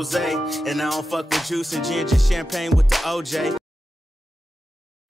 And I don't fuck with juice and ginger, champagne with the OJ.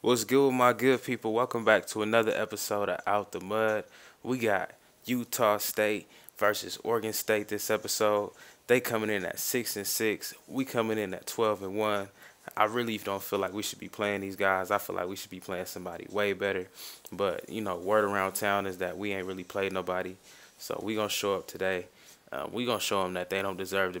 What's good my good people? Welcome back to another episode of Out the Mud. We got Utah State versus Oregon State this episode. They coming in at six and six. We coming in at twelve and one. I really don't feel like we should be playing these guys. I feel like we should be playing somebody way better. But you know, word around town is that we ain't really played nobody. So we gonna show up today. Uh, we gonna show them that they don't deserve to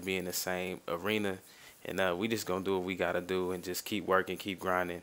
be in the same arena, and uh, we just gonna do what we gotta do and just keep working, keep grinding.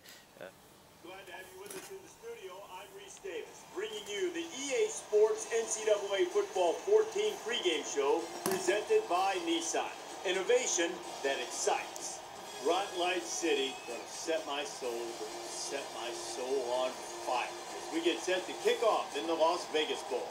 Glad to have you with us in the studio. I'm Reese Davis, bringing you the EA Sports NCAA Football 14 pregame show presented by Nissan. Innovation that excites. Front Light City gonna set my soul, gonna set my soul on fire we get set to kick off in the Las Vegas Bowl.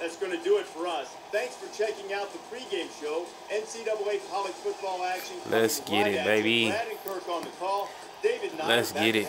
That's going to do it for us. Thanks for checking out the pregame show. NCAA college football action. Let's get it, at baby. Brad and Kirk on the call. David Let's get it.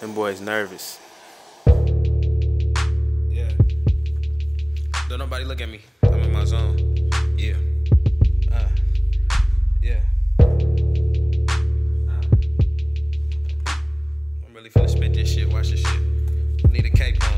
Them boys nervous. Yeah. Don't nobody look at me. I'm in my zone. Yeah. Uh. Yeah. Uh. I'm really finna spit this shit. Watch this shit. I need a cake on.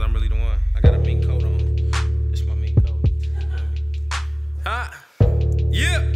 Cause I'm really the one. I got a mink coat on. This my mink coat. Huh? Yeah.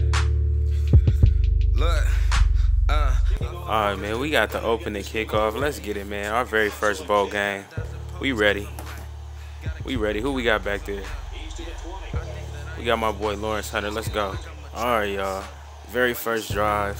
Look. Uh. All right, man. We got the opening kickoff. Let's get it, man. Our very first bowl game. We ready. We ready. Who we got back there? We got my boy Lawrence Hunter. Let's go. All right, y'all. Very first drive.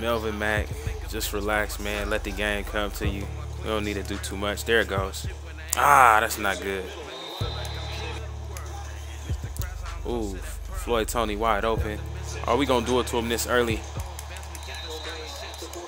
Melvin Mack. Just relax, man. Let the game come to you. We don't need to do too much. There it goes. Ah, that's not good. Ooh, Floyd Toney wide open. Are we gonna do it to him this early?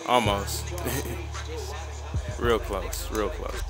Almost. real close, real close.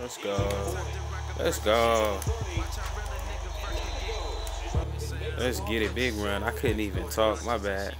Let's go. Let's go. Let's get it. Big run. I couldn't even talk. My bad.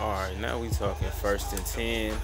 All right, now we talking first and 10.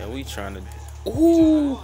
And we trying to. Ooh.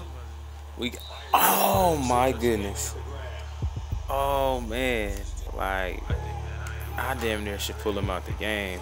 We. Oh, my goodness. Oh man, like I damn near should pull him out the game,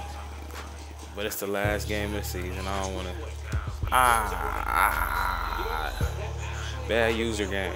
but it's the last game of the season. I don't want to. Ah, bad user game.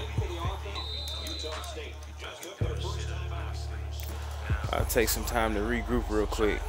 I'll take some time to regroup real quick.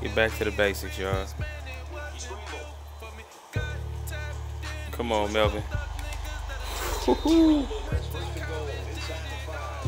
Get back to the basics, y'all. Come on, Melvin.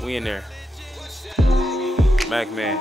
We in there. Mac man.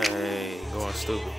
Hey, going stupid.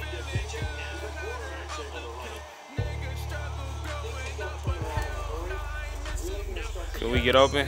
Can we get open?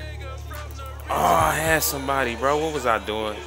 Oh, I had somebody, bro. What was I doing?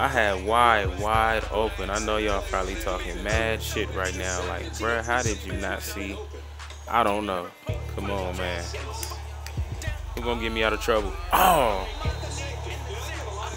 I had wide, wide open. I know y'all probably talking mad shit right now. Like, bro, how did you not see? I don't know. Come on, man. Who gonna get me out of trouble? Oh,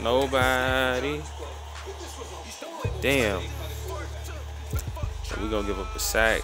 nobody. Damn. We gonna give up a sack.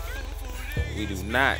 We do not.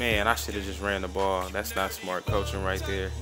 Man, I should have just ran the ball. That's not smart coaching right there.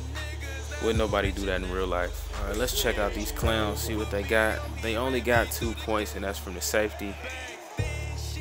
Wouldn't nobody do that in real life. All right, let's check out these clowns, see what they got. They only got two points, and that's from the safety.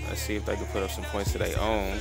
Let's see if they can put up some points of their own.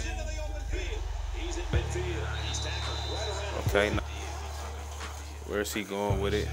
Okay. Where's he going with it?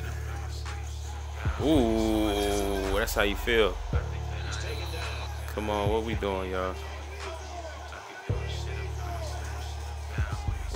Ooh, that's how you feel. Come on, what we doing, y'all?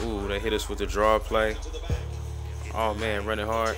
Ooh, they hit us with the draw play. Oh man, running hard.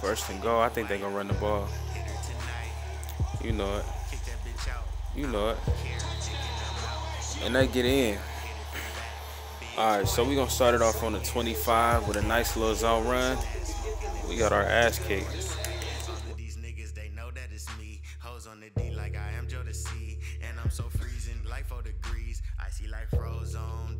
First and goal. I think they're gonna run the ball. You know it. You know it. And they get in. All right, so we're gonna start it off on the 25 with a nice little zone run. We got our ass kicked.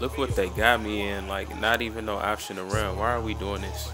Look what they got me in. Like, not even no option to run. Why are we doing this?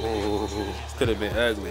Ooh, could have been ugly.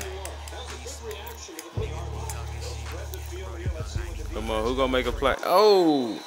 Come on, who gonna make a play? Oh,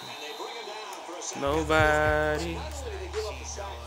nobody.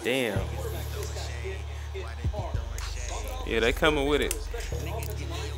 Damn. Yeah, they coming with it.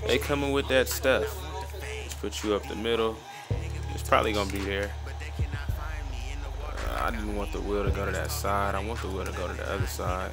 They coming with that stuff. Let's put you up the middle. Probably gonna be there. Uh, I didn't want the wheel to go to that side. I want the wheel to go to the other side.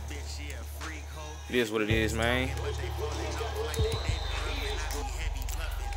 It is what it is, man.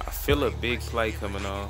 I feel a big play coming on.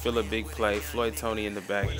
Feel a big play. Floyd Toney in the back,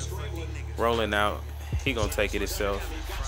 rolling out. He gonna take it himself.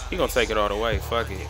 He gonna take it all the way. Fuck it.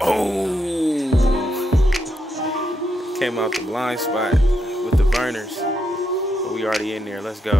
Oh! Came out the blind spot burners. But we already in there. Let's go.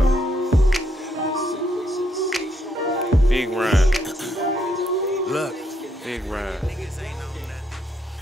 Big run. Look, Big run.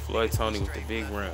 Floyd Toney with the big run.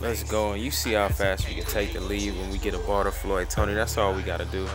Let's go. And you see how fast we can take the lead when we get a ball to Floyd Toney. That's all we got to do.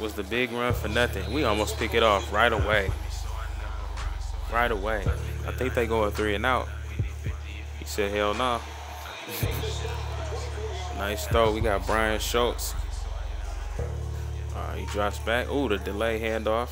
Was the big run for nothing. We almost pick it off right away. Right away. I think they going three and out. Said, hell no. nice throw. We got Brian Schultz. Uh, he drops back. Ooh, the delay handoff.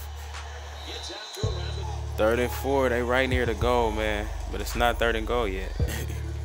Third and four. They right near the goal, man. But it's not third and goal yet.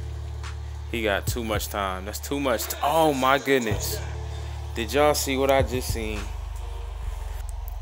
he got too much time. That's too much. Oh, my goodness. Did y'all see what I just seen?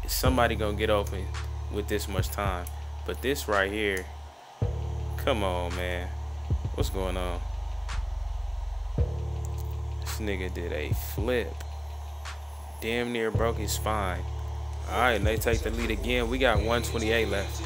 Is somebody going to get open with this much time? But this right here. Come on, man. What's going on? This nigga did a flip. Damn near broke his spine. All right, and they take the lead again. We got 128 left.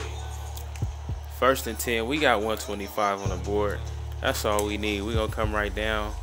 First and 10. We got 125 on the board. That's all we need. we going to come right down.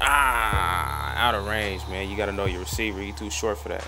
Ah, out of range, man. You got to know your receiver. You too short for that.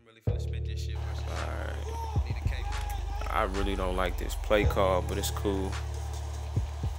I'm really finna spit this shit. All right. Need a cake. I really don't like this play call, but it's cool.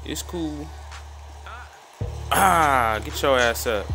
It's cool. Ah, get your ass up.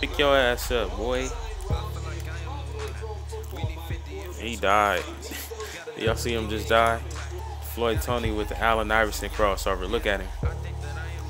Pick your ass up, boy. He died. Y'all see him just die? Floyd Toney with the Allen Iverson crossover. Look at him.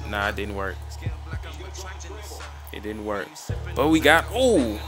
Nah, it didn't work. It didn't work. But we got, ooh.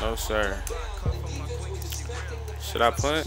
No, sir. Should I punt?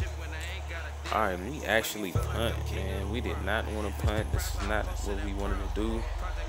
All right, we actually punt, man. We did not want to punt. This is not what we wanted to do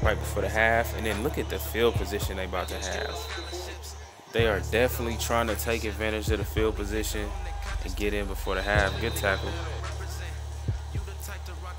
right before the half. And then look at the field position they about to have. They are definitely trying to take advantage of the field position and get in before the half. Good tackle.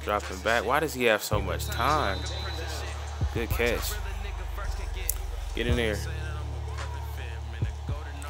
Dropping back. Why does he have so much time? Good catch. Get in there.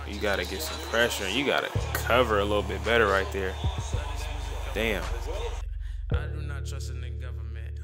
You got to get some pressure. You got to cover a little bit better right there. Damn. I do not trust in the government.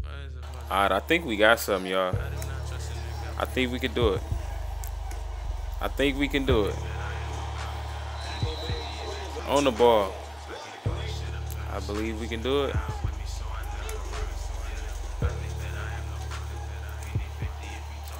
Why is it fucking- All right, I think we got something, y'all. I do not trust in the government. I think we can do it. I think we can do it. On the ball. I believe we can do it.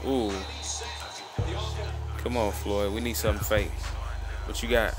Ooh. Come on, Floyd. We need something fake. What you got?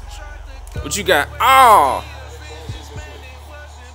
What you got? Oh!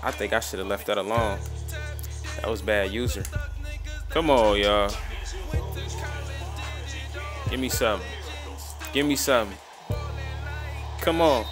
I think I should have left that alone. That was bad user. Come on, y'all. Give me something. Give me something. Come on.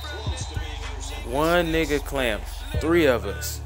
One nigga clamp. Three of us.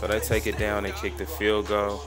So they take it down and kick the field goal.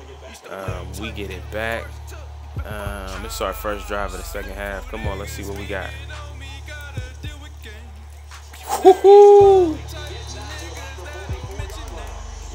Um, we get it back. Um, this is our first drive of the second half. Come on, let's see what we got.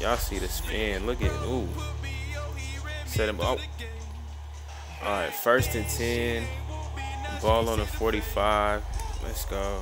Y'all see the spin. Look at ooh. Set him up. All right, first and 10. Ball on the 45. Let's go.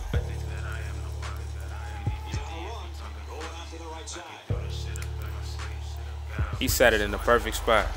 He set it in the perfect spot.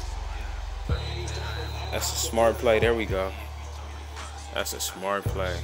That's a smart play. There we go. That's a smart play.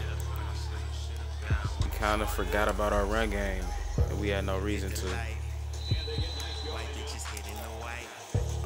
We kind of forgot about our run game. And we had no reason to.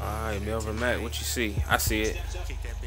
All right, Melvin Mack, what you see? I see it.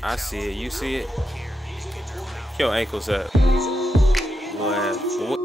I see it. You see it? Your ankles up. Little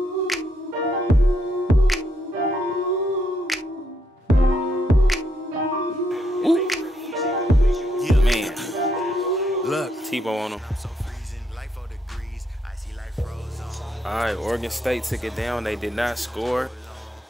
Look, Tebow on him. I'm so freezing, like four degrees. I see like froze on. All right, Oregon State took it down. They did not score.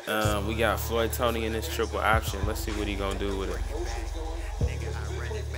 Um, we got Floyd Toney in this triple option. Let's see what he gonna do with it.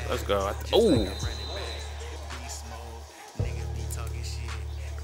Let's go. I th- Ooh, Beast mode, niggas be talking shit.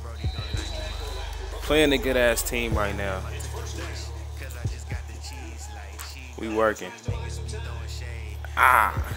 Brody gon' light me up. playing a good ass team right now. Cause I just got the cheese like cheese. We working. Niggas be throwing shade. Ah,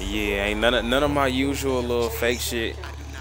yeah. Ain't none of none of my usual little fake shit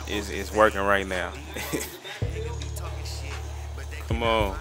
is is working right now. Come on,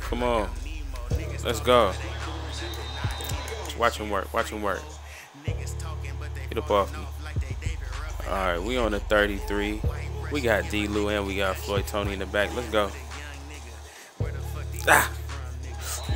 come on. Let's go. Watch him work. Watch him work. Get up off me. All right, we on the 33. We got D. Lou and we got Floyd Toney in the back. Let's go. Ah.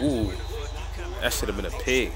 Ooh. That should have been a pig.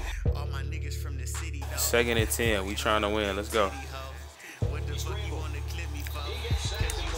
Second and 10. We trying to win. Let's go.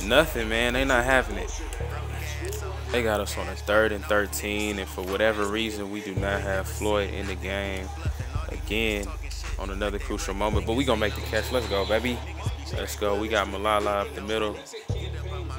Nothing, man. They not having it. They got us on a third and 13, and for whatever reason, we do not have Floyd in the game again on another crucial moment. But we gonna make the catch. Let's go, baby. Let's go. We got Malala up the middle,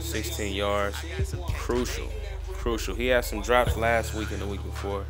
16 yards. Crucial, crucial. He had some drops last week and the week before,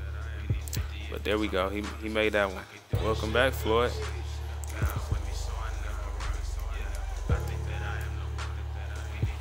but there we go. He he made that one. Welcome back, Floyd.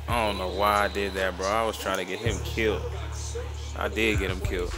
I don't know why I did that, bro. I was trying to get him killed. I did get him killed.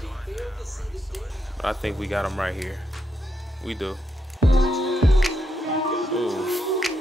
But I think we got him right here. We do. Ooh.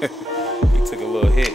he took a little hit.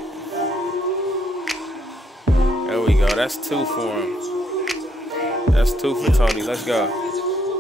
There we go. That's two for him. That's two for Toney. Let's go.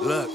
Look,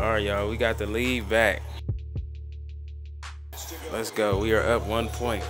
All right, y'all. We got the lead back. Let's go. We are up one point.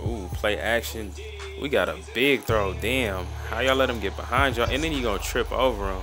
Ooh, play action. We got a big throw. Damn. How y'all let him get behind y'all? And then you gonna trip over him.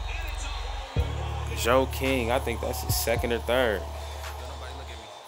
Joe King. I think that's his second or third.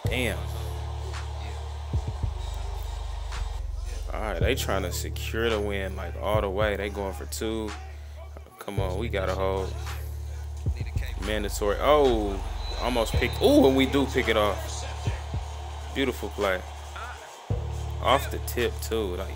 Damn. All right, they trying to secure the win like all the way. They going for two. Come on, we got to hold. Mandatory. Oh, almost picked. Oh, and we do pick it off. Beautiful play. Off the tip too, like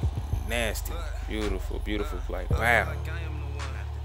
nasty. Beautiful, beautiful play. Wow.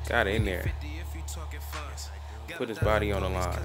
Got in there. Put his body on the line.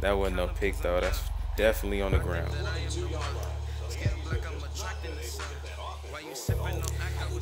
That wasn't no pick though. That's definitely on the ground.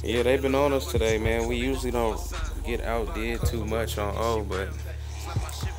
Yeah, they've been on us today, man. We usually don't get Out outdid too much on O, but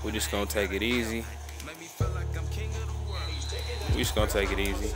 we just gonna take it easy. We just gonna take it easy.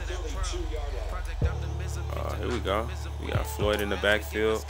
Uh, here we go. We got Floyd in the backfield.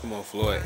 Come on, Floyd.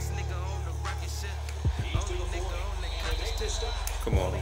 Come on.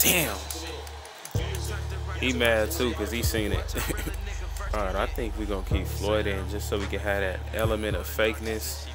Damn. He mad too because he seen it. All right, I think we're going to keep Floyd in just so we can have that element of fakeness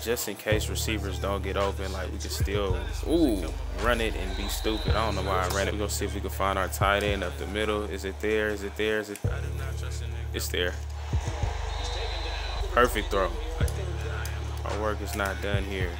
just in case receivers don't get open. Like, we can still, ooh, run it and be stupid. I don't know why I ran it. We're going to see if we can find our tight end up the middle. Is it there? Is it there? Is it? There? It's there. Perfect throw. Our work is not done here.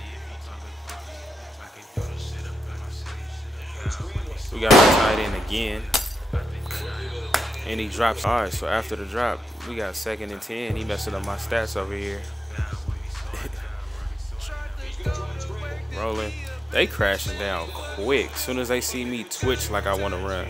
We got our tight end again. And he drops. All right, so after the drop, we got second and 10. He messing up my stats over here. Rolling. They crashing down quick. Soon as they see me twitch like I want to run.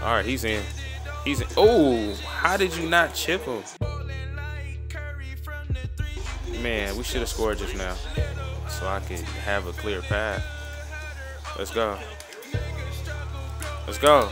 All right, he's in. He's in. Oh, how did you not chip him? Man, we should have scored just now. So I could have a clear path. Let's go. Let's go.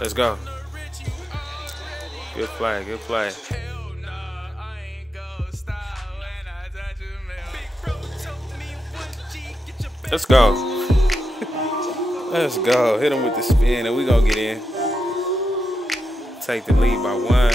Let's go. Good play, good play. Hell nah, I ain't gon' stop when I touch a man. Big bro told me one G, get your Let's go. Let's go. Hit him with the spin and we gonna get in. Take the lead by one.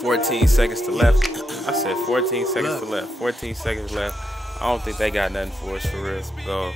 14 seconds to left. I said 14 seconds to left. 14 seconds left. I don't think they got nothing for us for real. Go.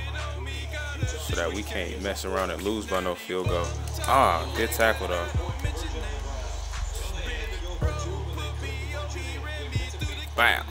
So that we can't mess around and lose by no field goal. Ah, good tackle though. Bam.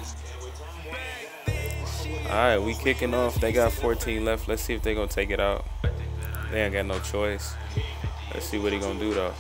Alright, we kicking off. They got 14 left. Let's see if they gonna take it out. They ain't got no choice. Let's see what he gonna do though.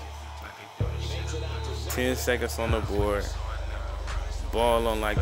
10 seconds on the board. Ball on like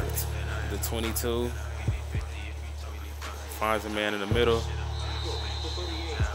the 22. Finds a man in the middle.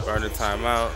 Burn the timeout.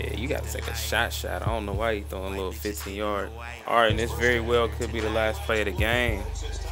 Yeah, you gotta take a shot shot. I don't know why you throwing a little 15 yard. All right, and this very well could be the last play of the game.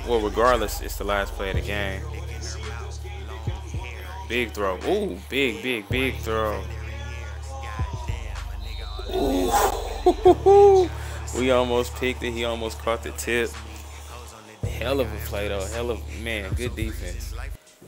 Well, regardless, it's the last play of the game. Big throw. Ooh, big, big, big throw. Ooh. we almost picked it. He almost caught the tip. Hell of a play, though. Hell of, man, good defense.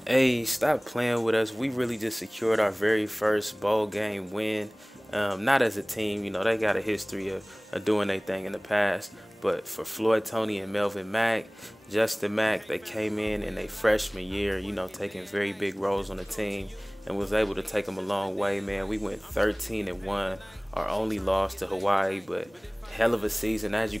Hey, stop playing with us. We really just secured our very first bowl game win. Um, not as a team, you know, they got a history of, of doing their thing in the past. But for Floyd Toney and Melvin Mack, Justin Mack, they came in in their freshman year, you know, taking very big roles on the team and was able to take them a long way, man. We went 13 and 1, our only loss to Hawaii, but hell of a season. As you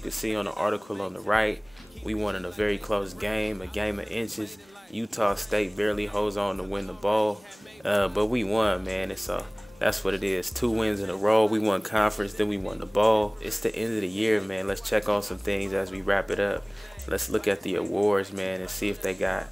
can see on the article on the right, we won in a very close game, a game of inches. Utah State barely holds on to win the bowl, uh, but we won, man. It's a that's what it is. Two wins in a row. We won conference, then we won the bowl. It's the end of the year, man. Let's check on some things as we wrap it up. Let's look at the awards, man, and see if they got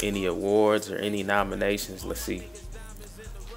any awards or any nominations. Let's see.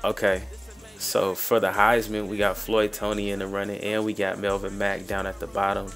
Okay. So for the Heisman, we got Floyd Toney in the running, and we got Melvin Mack down at the bottom.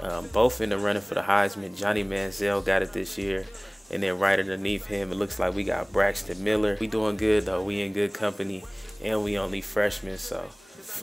Um, both in the running for the Heisman. Johnny Manziel got it this year. And then right underneath him, it looks like we got Braxton Miller. We doing good though. We in good company, and we only freshmen. So,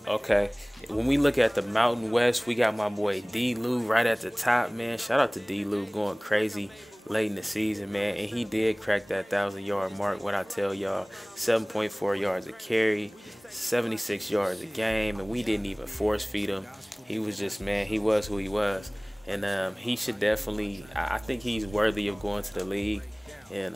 okay. When we look at the Mountain West, we got my boy D. Lou right at the top, man. Shout out to D. Lou going crazy late in the season, man. And he did crack that thousand yard mark. What I tell y'all, 7.4 yards a carry, 76 yards a game, and we didn't even force feed him. He was just man. He was who he was and um, he should definitely. I think he's worthy of going to the league, and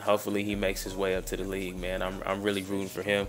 hopefully he makes his way up to the league. Man, I'm I'm really rooting for him.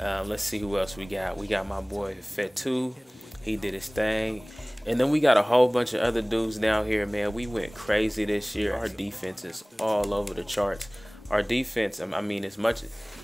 Um, let's see who else we got. We got my boy Fetu. He did his thing. And then we got a whole bunch of other dudes down here, man. We went crazy this year. Our defense is all over the charts. Our defense, I mean, as much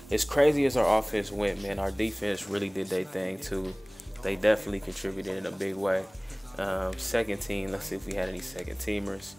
as crazy as our offense went, man, our defense really did their thing too. They definitely contributed in a big way. Um, second team, let's see if we had any second teamers.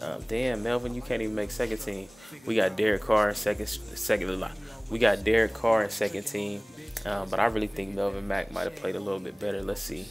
Um, damn, Melvin, you can't even make second team. We got Derek Carr second, second. We got Derek Carr in second team, um, but I really think Melvin Mack might have played a little bit better. Let's see.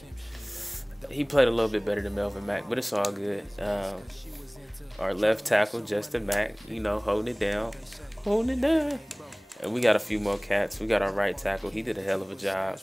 He played a little bit better than Melvin Mack, but it's all good. Um, our left tackle, Justin Mack, you know, holding it down, holding it down. And we got a few more cats. We got our right tackle. He did a hell of a job.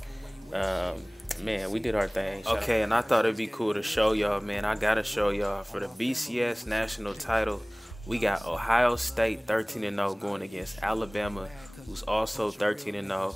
Man, we did our thing. Okay, and I thought it'd be cool to show y'all, man. I gotta show y'all for the BCS national title. We got Ohio State 13 and 0 going against Alabama, who's also 13 and 0.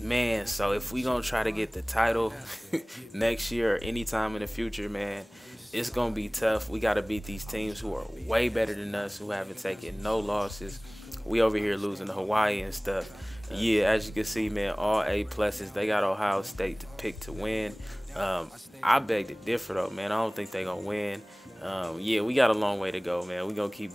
Man, so if we gonna try to get the title next year or anytime in the future, man, it's gonna be tough. We gotta beat these teams who are way better than us, who haven't taken no losses. We over here losing to Hawaii and stuff yeah, as you can see, man, all A pluses. They got Ohio State to pick to win. Um, I beg to differ though, man. I don't think they're gonna win. Um, yeah, we got a long way to go, man. we gonna keep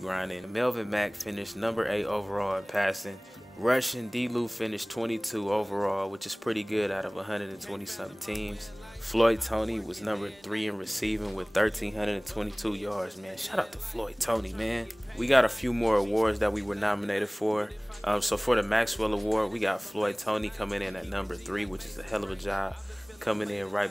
grinding. Melvin Mack finished number eight overall in passing. Russian D. Lou finished 22 overall, which is pretty good out of 120 something teams. Floyd Toney was number three in receiving with 1,322 yards, man. Shout out to Floyd Toney, man. We got a few more awards that we were nominated for. Um, so for the Maxwell Award, we got Floyd Toney coming in at number three, which is a hell of a job. Coming in right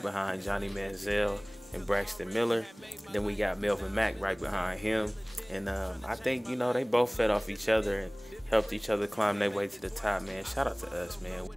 behind Johnny Manziel and Braxton Miller. Then we got Melvin Mack right behind him. And um, I think, you know, they both fed off each other and helped each other climb their way to the top, man. Shout out to us, man.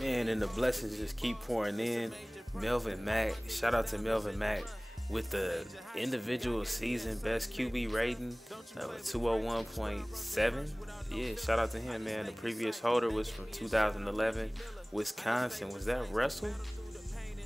Man, and the blessings just keep pouring in. Melvin Mack. Shout out to Melvin Mack with the individual season best QB rating of 201.7. Yeah, shout out to him, man. The previous holder was from 2011, Wisconsin. Was that Russell?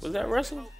Was that Russell?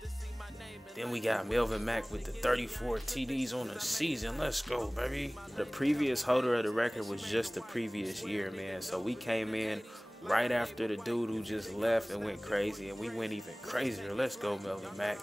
Then we got Melvin Mack with the 34 TDs on the season. Let's go, baby. The previous holder of the record was just the previous year, man. So we came in right after the dude who just left and went crazy, and we went even crazier. Let's go, Melvin Mack.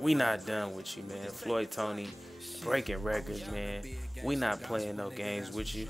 We not done with you, man. Floyd Toney breaking records, man. We not playing no games with you.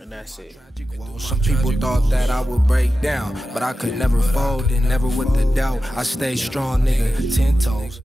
And that's it. Well, some people thought that I would break down, but I could never fold and never with the doubt. I stay strong, nigga, ten toes.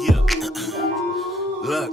Yeah. Look,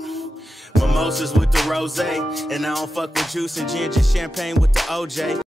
mimosas with the rose, and I don't fuck with juice and ginger champagne with the OJ.